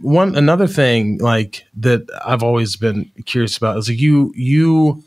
one another thing like that I've always been curious about is like you you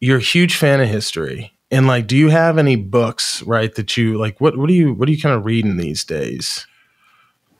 you're a huge fan of history. And like do you have any books, right, that you like what what do you what are you kind of reading these days?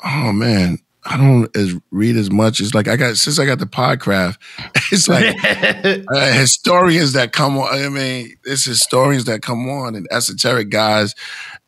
Oh man, I don't as read as much as like I got since I got the podcraft. It's like uh, historians that come on. I mean, it's historians that come on and esoteric guys,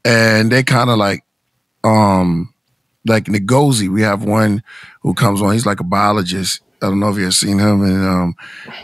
and they kind of like, um, like Ngozi. We have one who comes on. He's like a biologist. I don't know if you've seen him, and um,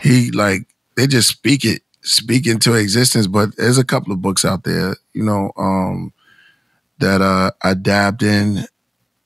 he like they just speak it, speak into existence. But there's a couple of books out there, you know, um, that uh, I dabbed in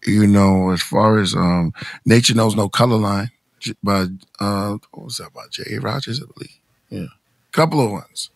you know, as far as um, Nature Knows No Color Line by, uh, what was that by J.A. Rogers, I believe. Yeah. A couple of ones.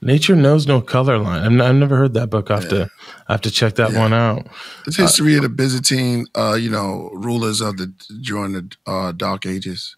Nature Knows No Color Line. I've, I've never heard that book. I have, yeah. to, I have to check that yeah. one out. It's history uh, of the Byzantine, uh, you know, rulers of the during the uh, Dark Ages.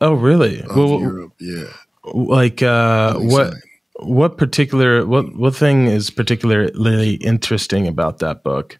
Oh, really? Well, Europe, yeah. Like, uh, what? what particular what what thing is particularly interesting about that book?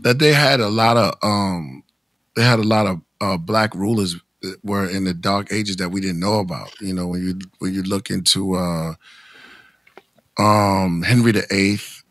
That they had a lot of um they had a lot of uh, black rulers that were in the dark ages that we didn't know about. You know, when you when you look into uh um Henry the Eighth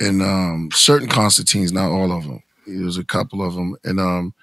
and um certain Constantines, not all of them. There's a couple of them, and um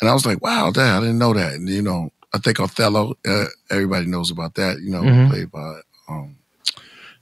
and I was like, wow, dad, I didn't know that. And you know, I think Othello, uh, everybody knows about that. You know, mm-hmm. played by um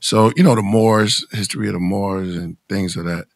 so, you know, the Moors, history of the Moors and things of that.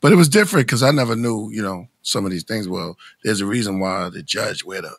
But it was different because I never knew, you know, some of these things. Well, there's a reason why the judge wear the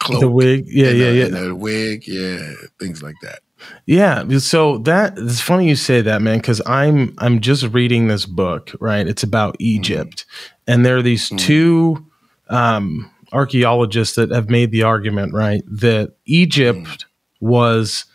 cloak. The wig. Yeah, and, yeah, yeah. the wig. Yeah, things like that. Yeah, so that it's funny you say that, man, because I'm I'm just reading this book, right? It's about mm-hmm. Egypt, mm-hmm. and there are these mm-hmm. two um, archaeologists that have made the argument, right, that Egypt mm-hmm. was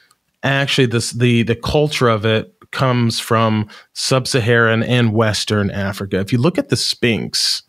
actually this the the culture of it comes from sub-Saharan and Western Africa. If you look at the Sphinx,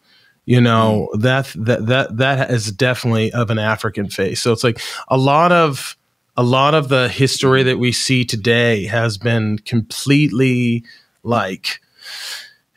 you know mm. that that that that is definitely of an African face. So it's like a lot of a lot of the history that we see today has been completely like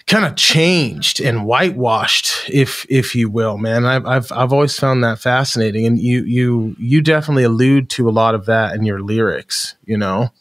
kind of changed and whitewashed, if if you will, man. I've I've I've always found that fascinating, and you you you definitely allude to a lot of that in your lyrics. You know.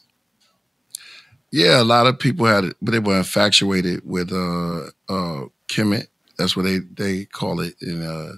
Yeah, a lot of people had, it but they were infatuated with uh uh Kemet. That's what they they call it in uh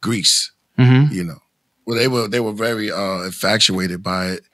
Greece. Mm-hmm. You know, well they were they were very uh infatuated by it.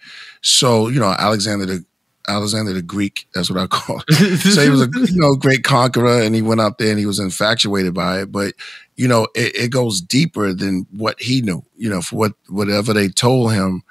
So you know, Alexander the Alexander the Greek. That's what I call it. so he was a you know great conqueror, and he went out there and he was infatuated by it. But you know, it, it goes deeper than what he knew. You know, for what whatever they told him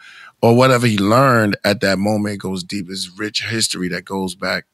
or whatever he learned at that moment goes deep. It's rich history that goes back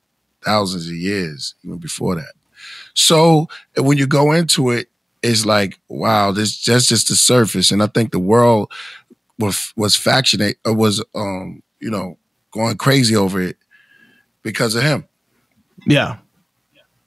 thousands of years, even before that. So when you go into it, it's like, wow, this that's just the surface. And I think the world was was factionate uh, was um, you know, going crazy over it because of him. Yeah.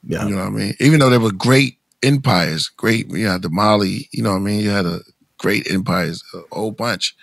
Yeah. You know what I mean? Even though there were great empires, great, you had the Mali, you know what I mean? You had a great empires, a whole bunch.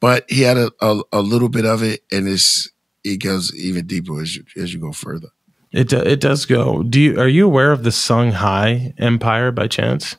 But he had a, a, a little bit of it, and it's it goes even deeper as you, as you go further. It it does go. Do you are you aware of the Songhai Empire by chance?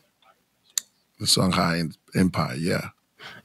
The Songhai Empire, yeah.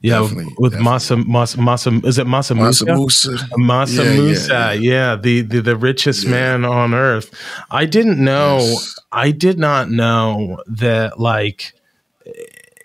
Yeah, definitely, with definitely. Masa, Masa, Masa, is it Masa, Masa Musa? Musa. Masa yeah, Musa, yeah, yeah. yeah, the, the the richest man on earth. I didn't know. Yes. I did not know that. Like,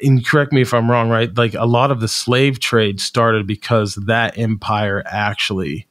and correct me if I'm wrong. Right, like a lot of the slave trade started because that empire actually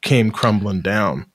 came crumbling down.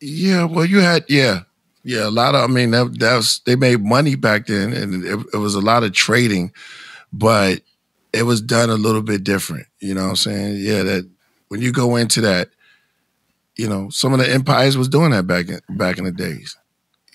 Yeah, well, you had yeah, yeah, a lot of. I mean, that, that was they made money back then, and it, it was a lot of trading but it was done a little bit different. You know what I'm saying? Yeah, that when you go into that, you know, some of the empires was doing that back in back in the days.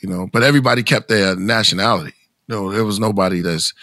You know, but everybody kept their nationality. You know, there was nobody that's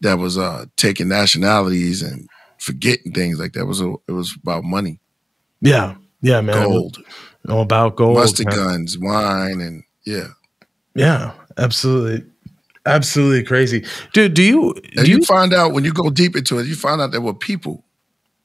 that was uh taking nationalities and forgetting things like that. It was a, it was about money. Yeah. Yeah, man. Gold. All about gold. Mustard man. guns, wine, and yeah. Yeah, absolutely. Absolutely crazy, dude. Do you? Do you, you find out when you go deep into it? You find out there were people.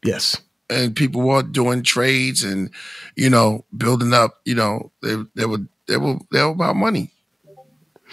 Yes. And people were doing trades and, you know, building up. You know, they they were they were they were about money.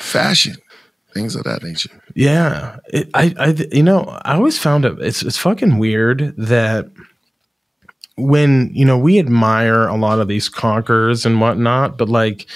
fashion, things of that nature. Yeah, it, I, I, you know, I always found it. It's it's fucking weird that when you know we admire a lot of these conquerors and whatnot, but like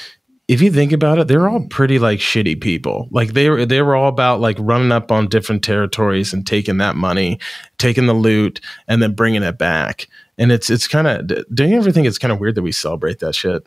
if you think about it, they're all pretty like shitty people. Like they were they were all about like running up on different territories and taking that money, taking the loot, and then bringing it back. And it's it's kind of. Do you ever think it's kind of weird that we celebrate that shit?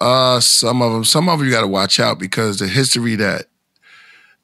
Uh, some of them. Some of them you got to watch out because the history that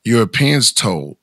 Europeans told,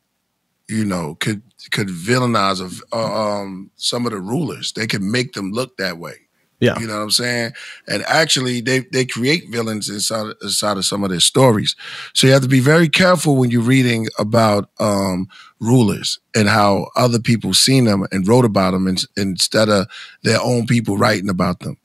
you know, could could villainize uh, um, some of the rulers. They could make them look that way. Yeah. You know what I'm saying? And actually they they create villains inside inside of some of their stories. So you have to be very careful when you're reading about um, rulers and how other people seen them and wrote about them in, instead of their own people writing about them.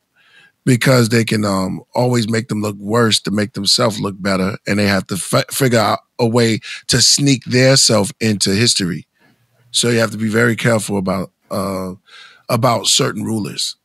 Because they can um, always make them look worse to make themselves look better, and they have to f- figure out a way to sneak their self into history. So you have to be very careful about uh, about certain rulers.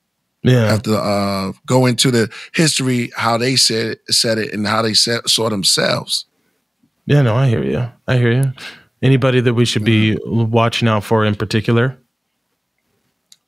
Yeah. Have to uh, go into the history, how they said said it, and how they said, saw themselves. Yeah, no, I hear you. I hear you. Anybody that we should be watching out for in particular?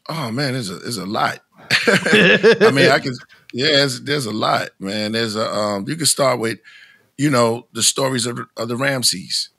Oh man, there's a there's a lot. I mean, I can yeah, there's, there's a lot, man. There's a um, you can start with, you know, the stories of, of the Ramses.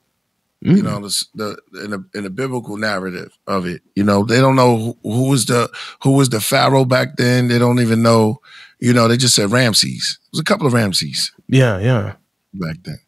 Mm. You know, the, the in the in the biblical narrative of it. You know, they don't know who, who was the who was the pharaoh back then. They don't even know. You know, they just said Ramses. It was a couple of Ramses. Yeah, yeah. Back then,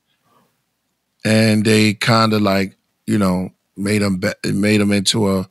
and they kind of like you know made him made him into a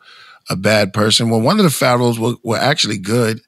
a bad person. Well, one of the pharaohs were, were actually good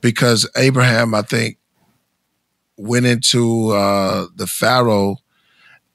because Abraham, I think, went into uh, the pharaoh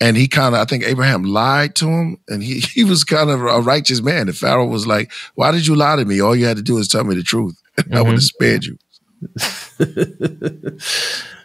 and he kind of, I think Abraham lied to him, and he he was kind of a righteous man. The Pharaoh was like, "Why did you lie to me? All you had to do is tell me the truth. Mm-hmm. I would have spared you."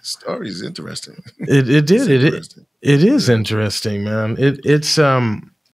Story is interesting. It it did it, it it is interesting, man. It it's um